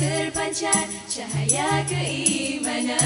திருப்பஞ்சார் சஹையாக ஈமனா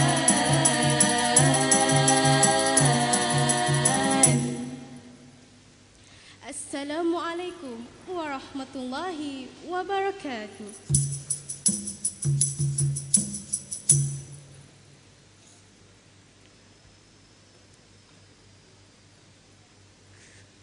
السلام عليكم ورحمة الله وبركاته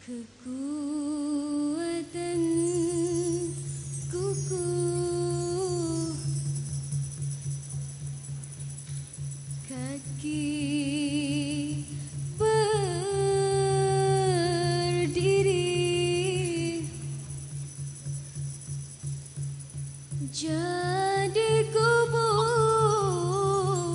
Cuckoo.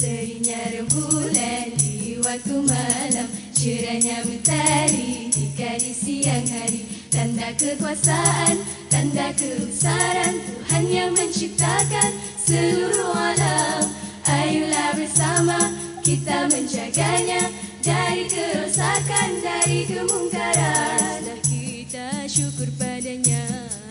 Sinar bulan di waktu malam Cerahnya mentari di kali siang hari Tanda kekuasaan, tanda kebesaran Tuhan yang menciptakan seluruh alam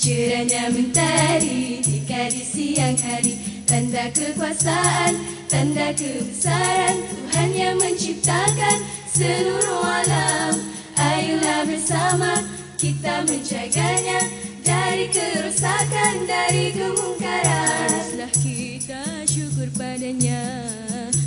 Cerahnya mentari jika di siang hari. Tanda kekuasaan, tanda kebesaran. Tuhan yang menciptakan seluruh alam. Ayolah bersama kita menjaganya Dari kerusakan, dari kemungkaran. Haruslah kita syukur padanya.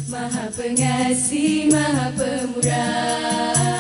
Maha pengasih, maha pemurah.